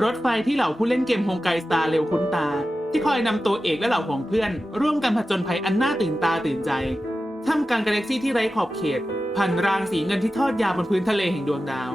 รถไฟที่เหล่าผู้เล่นเกมโฮงไกสตาร์เร็วคุ้นตา ที่คอยนำตัวเอกและเหล่าของเพื่อน ร่วมกันผจญภัยอันน่าตื่นตาตื่นใจท่ามกลางกาแล็กซี่ที่ไร้ขอบเขตผ่านรางสีเงินที่ทอดยาวบนพื้นทะเลแห่งดวงดาว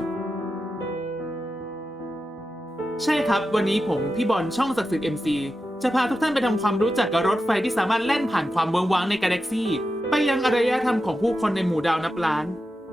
ใช่ครับ วันนี้ผมพี่บอลช่องศักดิ์สิทธิ์ MC จะพาทุกท่านไปทำความรู้จักกับรถไฟที่สามารถแล่นผ่านความเวิงว้างในกาแล็กซี่ ไปยังอารยธรรมของผู้คนในหมู่ดาวนับล้าน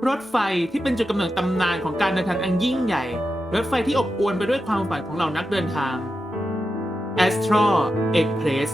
รถไฟที่เป็นจุดกำเนิดตำนานของการเดินทางอันยิ่งใหญ่ รถไฟที่อบอวลไปด้วยความฝันของเหล่านักเดินทาง Astro Express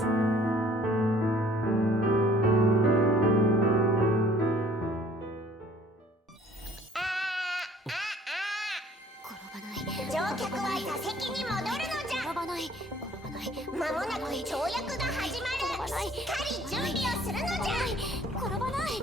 転ばない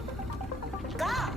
乗客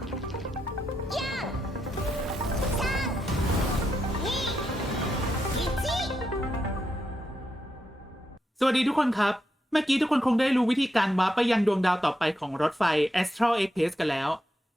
สวัสดีทุกคนครับ เมื่อกี้ทุกคนคงได้รู้วิธีการวาร์ปไปยังดวงดาวต่อไปของรถไฟ Astral Express กันแล้ว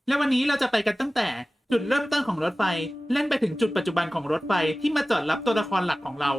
และวันนี้เราจะไปกันตั้งแต่จุดเริ่มต้นของรถไฟเล่นไปถึงจุดปัจจุบันของรถไฟที่มาจอดรับตัวละครหลักของเรา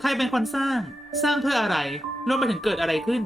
ใครเป็นคนสร้าง สร้างเพื่ออะไร รวมไปถึงเกิดอะไรขึ้น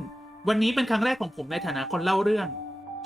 วันนี้เป็นครั้งแรกของผมในฐานะคนเล่าเรื่อง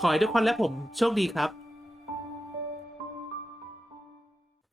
ขอให้ทุกคนและผมโชคดีครับ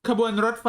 ขบวนรถไฟ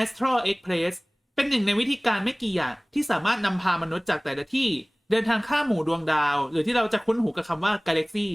Astral Express เป็นหนึ่งในวิธีการไม่กี่อย่างที่สามารถนำพามนุษย์จากแต่ละที่เดินทางข้ามหมู่ดวงดาว หรือที่เราจะคุ้นหูกับคำว่า Galaxy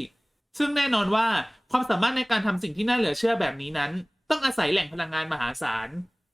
ซึ่งแน่นอนว่าความสามารถในการทำสิ่งที่น่าเหลือเชื่อแบบนี้นั้น ต้องอาศัยแหล่งพลังงานมหาศาล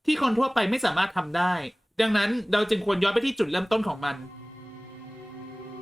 ที่คนทั่วไปไม่สามารถทำได้ ดังนั้นเราจึงควรย้อนไปที่จุดเริ่มต้นของมัน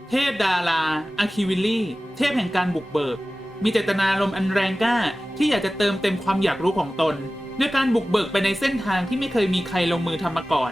เทพดาราอาคิวิลลี่ เทพแห่งการบุกเบิก มีเจตนารมณ์อันแรงกล้าที่อยากจะเติมเต็มความอยากรู้ของตน ด้วยการบุกเบิกไปในเส้นทางที่ไม่เคยมีใครลงมือทำมาก่อน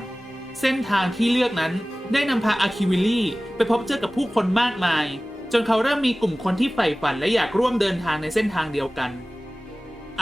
เส้นทางที่เลือกนั้นได้นำพาอาคิวิลลี่ไปพบเจอกับผู้คนมากมาย จนเขาเริ่มมีกลุ่มคนที่ใฝ่ฝันและอยากร่วมเดินทางในเส้นทางเดียวกัน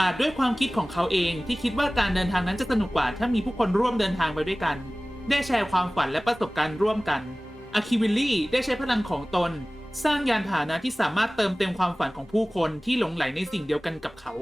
อาจด้วยความคิดของเขาเองที่คิดว่าการเดินทางนั้นจะสนุกกว่า ถ้ามีผู้คนร่วมเดินทางไปด้วยกัน ได้แชร์ความฝันและประสบการณ์ร่วมกันอาคิวิลลี่ได้ใช้พลังของตน สร้างยานพาหนะที่สามารถเติมเต็มความฝันของผู้คนที่หลงไหลในสิ่งเดียวกันกับเขา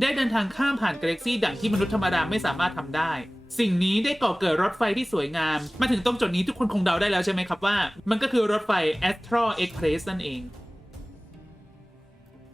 ได้เดินทางข้ามผ่านกาแล็กซี่ดังที่มนุษย์ธรรมดาไม่สามารถทำได้ สิ่งนี้ได้ก่อเกิดรถไฟที่สวยงาม มาถึงตรงจุดนี้ทุกคนคงเดาได้แล้วใช่ไหมครับว่า มันก็คือรถไฟ Astro Express นั่นเอง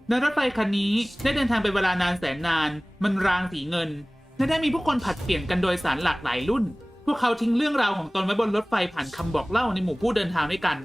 ในรถไฟคันนี้ได้เดินทางเป็นเวลานานแสนนาน มันรางสีเงินและได้มีผู้คนผัดเปลี่ยนกันโดยสารหลากหลายรุ่น พวกเขาทิ้งเรื่องราวของตนไว้บนรถไฟผ่านคำบอกเล่าในหมู่ผู้เดินทางด้วยกัน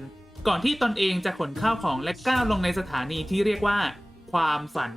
ก่อนที่ตนเองจะขนข้าวของและก้าวลงในสถานีที่เรียกว่า ความฝัน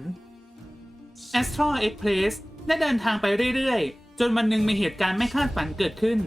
Astro Express ได้เดินทางไปเรื่อยๆ จนวันหนึ่งมีเหตุการณ์ไม่คาดฝันเกิดขึ้น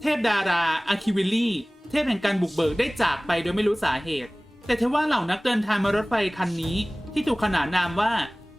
เทพดาราอาคิวิลลี่เทพแห่งการบุกเบิกได้จากไปโดยไม่รู้สาเหตุ แต่เทว่าเหล่านักเดินทางมารถไฟคันนี้ ที่ถูกขนานนามว่า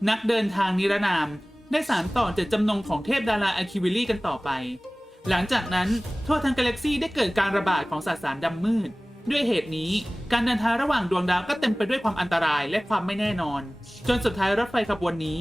นักเดินทางนิรนาม ได้สานต่อเจตจำนงของเทพดาราอาคิวิลลี่กันต่อไป หลังจากนั้นทั่วทั้งกาแล็กซี่ได้เกิดการระบาดของสสารดำมืดด้วยเหตุนี้การเดินทางระหว่างดวงดาวก็เต็มไปด้วยความอันตรายและความไม่แน่นอน จนสุดท้ายรถไฟขบวนนี้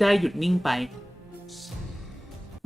ได้หยุดนิ่งไป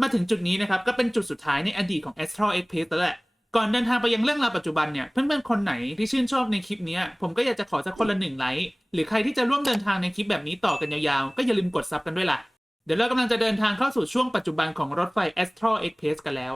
มาถึงจุดนี้นะครับ ก็เป็นจุดสุดท้ายในอดีตของ Astral Express แล้วแหละ ก่อนเดินทางไปยังเรื่องราวปัจจุบันเนี่ย เพื่อนๆ คนไหนที่ชื่นชอบในคลิปนี้ ผมก็อยากจะขอสักคนละหนึ่งไลค์ หรือใครที่จะร่วมเดินทางในคลิปแบบนี้ต่อกันยาวๆ ก็อย่าลืมกดซับกันด้วยล่ะ เดี๋ยวเรากำลังจะเดินทางเข้าสู่ช่วงปัจจุบันของรถไฟ Astral Express กันแล้ว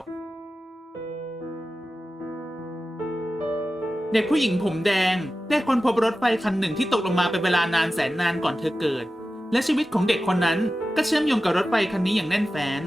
เด็กผู้หญิงผมแดง ได้ค้นพบรถไฟคันหนึ่งที่ตกลงมาเป็นเวลานานแสนนานก่อนเธอเกิด และชีวิตของเด็กคนนั้นก็เชื่อมโยงกับรถไฟคันนี้อย่างแน่นแฟ้น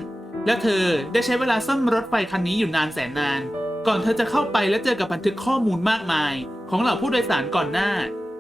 และเธอได้ใช้เวลาซ่อมรถไฟคันนี้อยู่นานแสนนาน ก่อนเธอจะเข้าไปและเจอกับบันทึกข้อมูลมากมาย ของเหล่าผู้โดยสารก่อนหน้า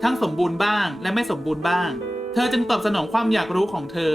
ทั้งสมบูรณ์บ้างและไม่สมบูรณ์บ้าง เธอจึงตอบสนองความอยากรู้ของเธอ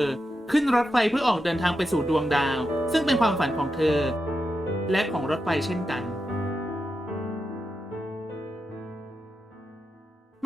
ขึ้นรถไฟเพื่อออกเดินทางไปสู่ดวงดาว ซึ่งเป็นความฝันของเธอ และของรถไฟเช่นกัน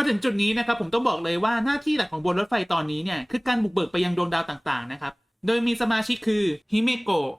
ถึงจุดนี้นะครับผมต้องบอกเลยว่าหน้าที่หลักของบนรถไฟตอนนี้เนี่ยคือการบุกเบิกไปยังดวงดาวต่างๆนะครับ โดยมีสมาชิกคือฮิเมโกะ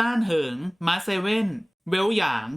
ต้านเหิงมาเซเว่นเวลหยาง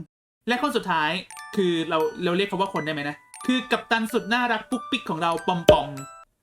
และคนสุดท้ายคือเราเราเรียกเขาว่าคนได้ไหมนะ คือกัปตันสุดน่ารักปุ๊กปิ๊กของเราปอมปอม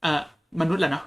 เอ่อมนุษย์แหละเนาะ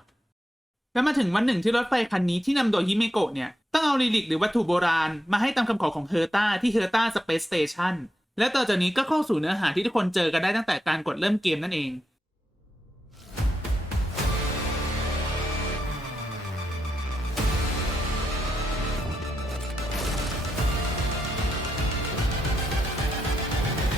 แล้วมาถึงวันหนึ่งที่รถไฟคันนี้ที่นำโดยฮิเมโกะเนี่ยต้องเอาลิลิกหรือวัตถุโบราณ มาให้ตามคำขอของเฮอร์ต้าที่เฮอร์ต้าสเปซสเตชัน และต่อจากนี้ก็เข้าสู่เนื้อหาที่ทุกคนเจอกันได้ตั้งแต่การกดเริ่มเกมนั่นเอง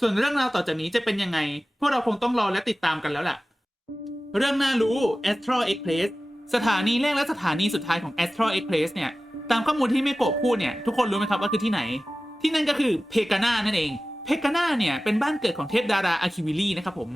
ส่วนเรื่องราวต่อจากนี้จะเป็นยังไง พวกเราคงต้องรอและติดตามกันแล้วล่ะ เรื่องน่ารู้ Astral Express สถานีแรกและสถานีสุดท้ายของ Astro Express เนี่ย ตามข้อมูลที่เมโกะพูดเนี่ย ทุกคนรู้ไหมครับว่าคือที่ไหน ที่นั่นก็คือเพกาน่านั่นเอง เพกาน่าเนี่ย เป็นบ้านเกิดของเทพดาราอาคิวิลี่นะครับผม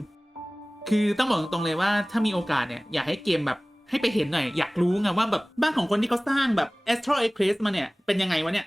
คือต้องบอกตรงๆเลยว่าถ้ามีโอกาสเนี่ย อยากให้เกมแบบให้ไปเห็นหน่อย อยากรู้ไงว่าแบบบ้านของคนที่เขาสร้างแบบ Astro Express มาเนี่ย เป็นยังไงวะเนี่ย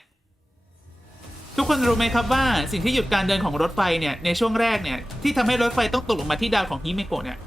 ทุกคนรู้ไหมครับว่าสิ่งที่หยุดการเดินของรถไฟเนี่ยในช่วงแรกเนี่ยที่ทำให้รถไฟต้องตกลงมาที่ดาวของฮิเมโกะเนี่ย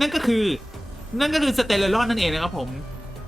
นั่นก็คือ นั่นก็คือสเตลลอนนั่นเองนะครับผม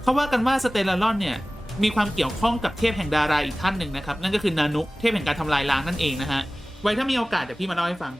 เขาว่ากันว่าสเตลลอนเนี่ยมีความเกี่ยวข้องกับเทพแห่งดาราอีกท่านหนึ่งนะครับ นั่นก็คือนานุกเทพแห่งการทำลายล้างนั่นเองนะฮะไว้ถ้ามีโอกาสเดี๋ยวพี่มาเล่าให้ฟัง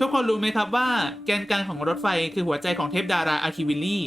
ทุกคนรู้ไหมครับว่าแกนกลางของรถไฟคือหัวใจของเทพดาราอาคิวิลลี่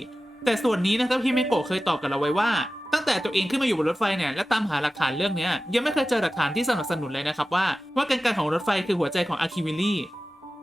แต่ส่วนนี้นะครับพี่เมโกะเคยตอบกับเราไว้ว่า ตั้งแต่ตัวเองขึ้นมาอยู่บนรถไฟเนี่ยและตามหาหลักฐานเรื่องนี้ยยังไม่เคยเจอหลักฐานที่สนับสนุนเลยนะครับว่าว่าแกนกลางของรถไฟคือหัวใจของอาคิวิลลี่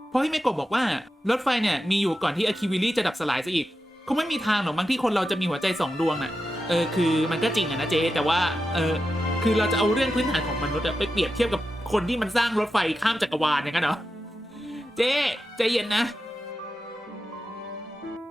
เพราะพี่เมโกะบอกว่ารถไฟเนี่ยมีอยู่ก่อนที่อาคิวิลลี่จะดับสลายซะอีก คงไม่มีทางหรอกมั้งที่คนเราจะมีหัวใจสองดวงน่ะเออคือมันก็จริงอะนะเจ๊แต่ว่าเออคือเราจะเอาเรื่องพื้นฐานของมนุษย์อะไปเปรียบเทียบกับคนที่มันสร้างรถไฟข้ามจักรวาลอย่างนั้นเหรอเจ๊ใจเย็นนะ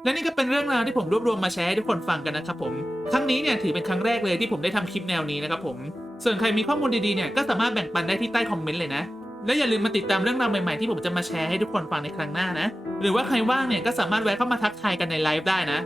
และนี่ก็เป็นเรื่องราวที่ผมรวบรวมมาแชร์ให้ทุกคนฟังกันนะครับผม ครั้งนี้เนี่ยถือเป็นครั้งแรกเลยที่ผมได้ทำคลิปแนวนี้นะครับผม ส่วนใครมีข้อมูลดีๆเนี่ยก็สามารถแบ่งปันได้ที่ใต้คอมเมนต์เลยนะ และอย่าลืมมาติดตามเรื่องราวใหม่ๆที่ผมจะมาแชร์ให้ทุกคนฟังในครั้งหน้านะ หรือว่าใครว่างเนี่ยก็สามารถแวะเข้ามาทักทายกันในไลฟ์ได้นะ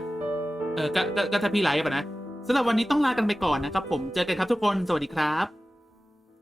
เออก็ก็ถ้าพี่ไลฟ์อะนะสำหรับวันนี้ต้องลากันไปก่อนนะครับผมเจอกันครับทุกคนสวัสดีครับ